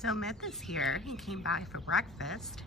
So Myth is here. He came by for breakfast.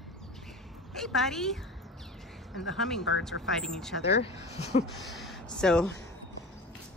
Hey, buddy. And the hummingbirds are fighting each other. so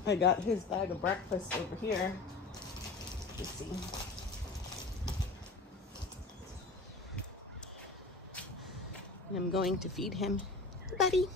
I got his bag of breakfast over here. Let's see. I'm going to feed him. Buddy.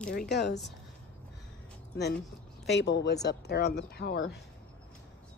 There he goes. And then Fable was up there on the power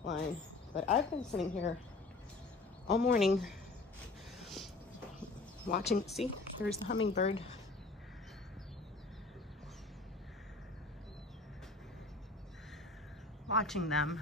line. But I've been sitting here all morning watching. See, there's the hummingbird. Watching them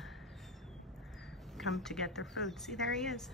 come to get their food. See, there he is.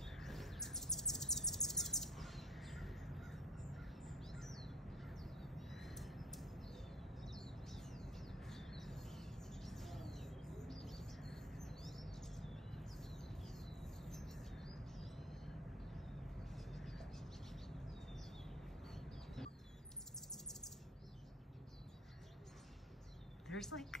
There's like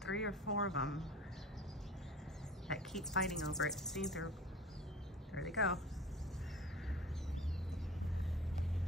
three or four of them that keep fighting over it. See, they're, there they go.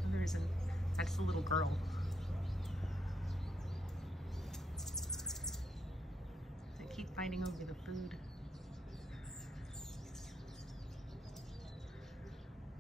And there's a, that's a little girl. They keep fighting over the food.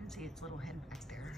See its little head back there.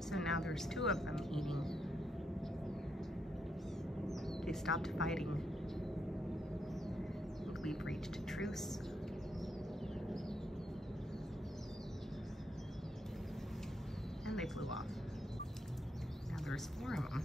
So now there's two of them eating. They stopped fighting. We've reached a truce. And they flew off. Now there's four of them.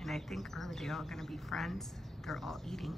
And I think, are they all gonna be friends? They're all eating.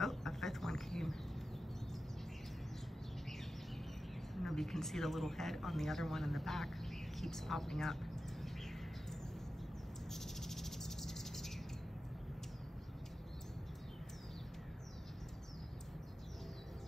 Oh, a fifth one came. I know if you can see the little head on the other one in the back. Keeps popping up.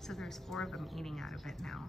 So there's four of them eating out of it now.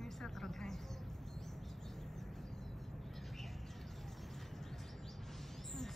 There's that little guy.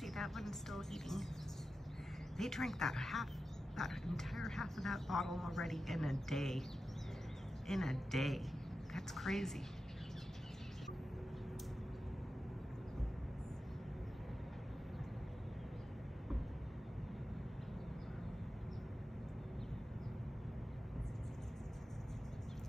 See, that one's still eating. They drank that half, that entire half of that bottle already in a day. In a day. That's crazy.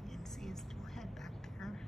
You can see his little head back there.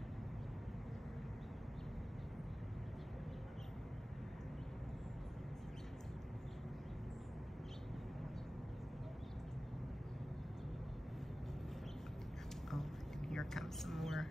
Oh, and here comes some more.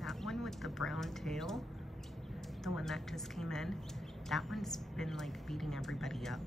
That one with the brown tail, the one that just came in, that one's been like beating everybody up.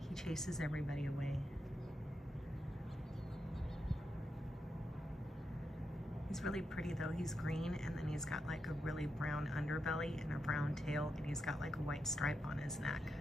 He chases everybody away. He's really pretty though. He's green and then he's got like a really brown underbelly and a brown tail and he's got like a white stripe on his neck.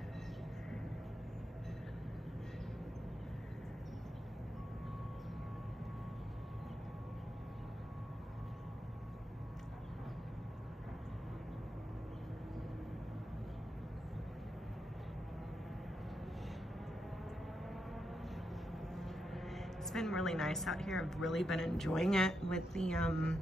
It's been really nice out here. I've really been enjoying it with the um,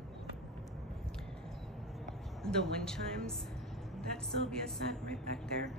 the wind chimes that Sylvia sent right back there.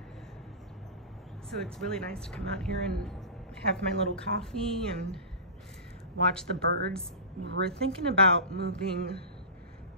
So it's really nice to come out here and have my little coffee and watch the birds. We're thinking about moving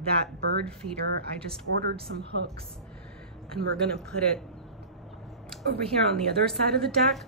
that bird feeder. I just ordered some hooks and we're gonna put it over here on the other side of the deck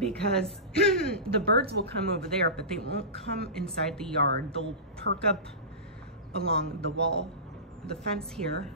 because the birds will come over there, but they won't come inside the yard. They'll perk up along the wall, the fence here,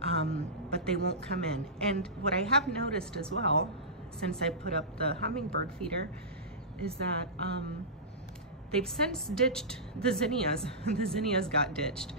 um, but they won't come in. And what I have noticed as well, since I put up the hummingbird feeder, is that um, they've since ditched the zinnias. the zinnias got ditched.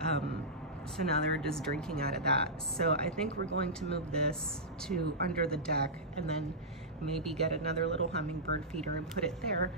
Um, so now they're just drinking out of that. So I think we're going to move this to under the deck and then maybe get another little hummingbird feeder and put it there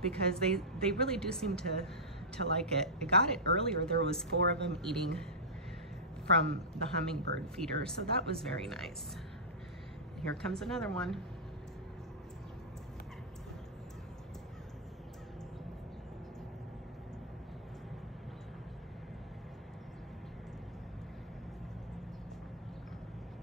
because they, they really do seem to, to like it. I got it earlier. There was four of them eating from the hummingbird feeder. So that was very nice. Here comes another one.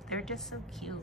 They're just so cute.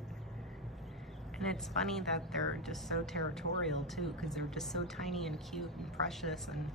And it's funny that they're just so territorial too, because they're just so tiny and cute and precious. And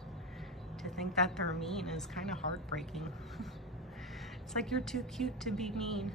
to think that they're mean is kind of heartbreaking. it's like you're too cute to be mean.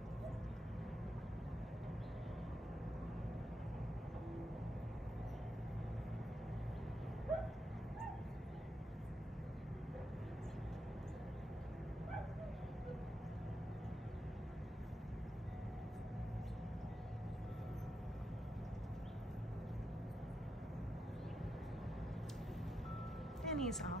Pennies off.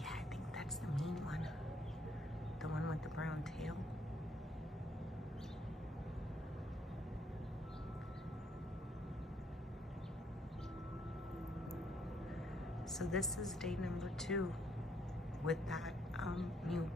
Yeah, I think that's the mean one. The one with the brown tail. So this is day number two with that um, new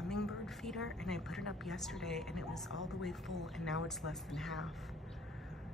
hummingbird feeder and I put it up yesterday and it was all the way full and now it's less than half.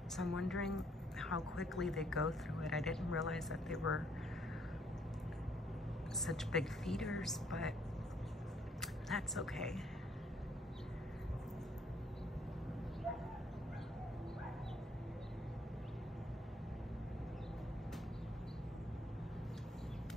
So I'm wondering how quickly they go through it. I didn't realize that they were such big feeders, but that's okay.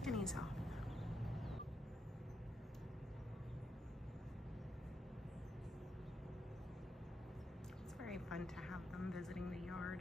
And he's off. fun to have them visiting the yard.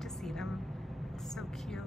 To see it's so cute.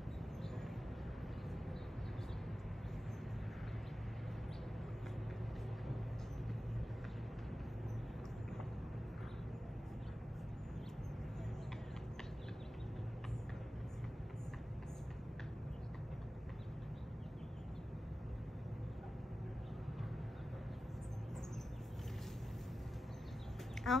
Oh.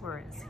Where is he?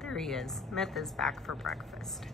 There is. Myth is back for breakfast.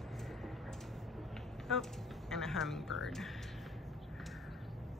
Oh, and a hummingbird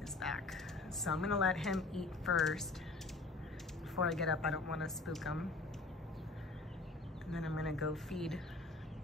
is back. So I'm gonna let him eat first before I get up. I don't wanna spook him. And then I'm gonna go feed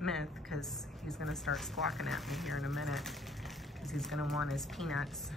Myth because he's gonna start squawking at me here in a minute because he's gonna want his peanuts.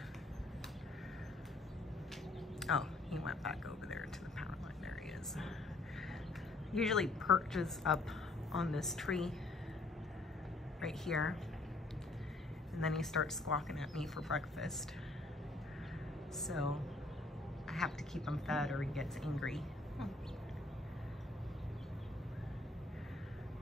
Oh, he went back over there to the power line. There he is. Usually perches up on this tree right here. And then he starts squawking at me for breakfast. So I have to keep him fed or he gets angry.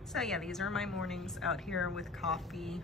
So yeah, these are my mornings out here with coffee,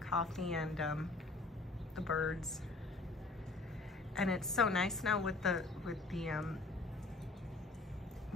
coffee and um, the birds and it's so nice now with the with the um,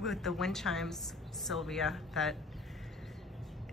with the wind chimes, Sylvia, that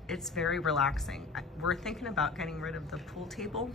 it's very relaxing. We're thinking about getting rid of the pool table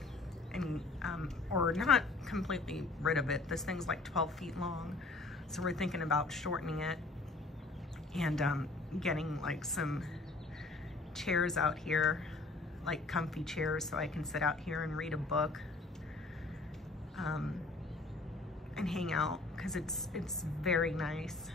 and um, or not completely rid of it. This thing's like 12 feet long. So we're thinking about shortening it and um, getting like some chairs out here, like comfy chairs so I can sit out here and read a book um, and hang out because it's, it's very nice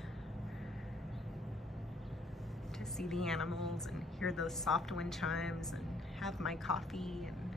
to see the animals and hear those soft wind chimes and have my coffee and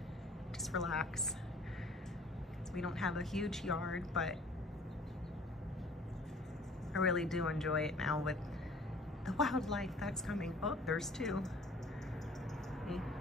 just relax. We don't have a huge yard, but I really do enjoy it now with the wildlife that's coming. Oh, there's two.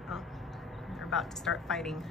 Oh, they're about to start fighting.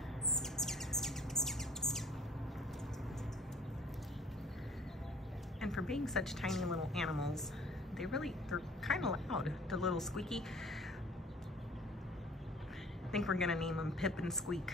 And for being such tiny little animals, they really, they're kind of loud, the little squeaky. I think we're gonna name them Pip and Squeak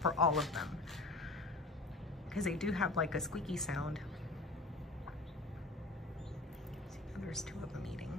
for all of them because they do have like a squeaky sound. There's two of them eating.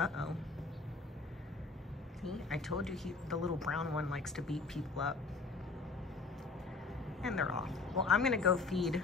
Uh-oh. See, I told you he, the little brown one likes to beat people up. And they're off. Well, I'm gonna go feed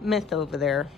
Myth over there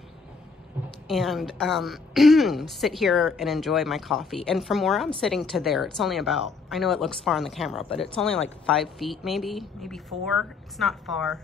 and um, sit here and enjoy my coffee. And from where I'm sitting to there, it's only about, I know it looks far on the camera, but it's only like five feet maybe, maybe four. It's not far.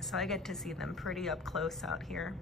So I get to see them pretty up close out here.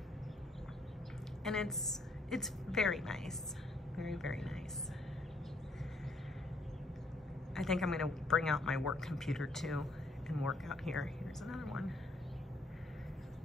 And it's, it's very nice, very, very nice. I think I'm gonna bring out my work computer too and work out here. Here's another one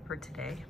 for today.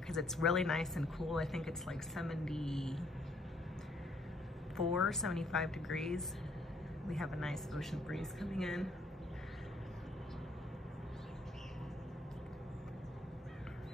Because it's really nice and cool. I think it's like 74, 75 degrees. We have a nice ocean breeze coming in.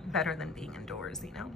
Better than being indoors, you know?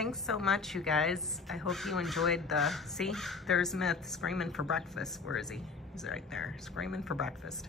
Thanks so much, you guys. I hope you enjoyed the, see, there's Myth screaming for breakfast. Where is he? He's right there, screaming for breakfast.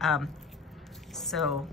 Um, so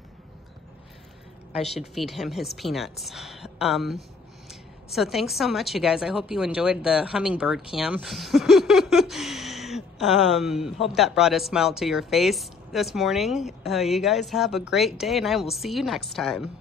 I should feed him his peanuts. Um, so thanks so much, you guys. I hope you enjoyed the hummingbird camp. um, hope that brought a smile to your face this morning. Uh, you guys have a great day, and I will see you next time.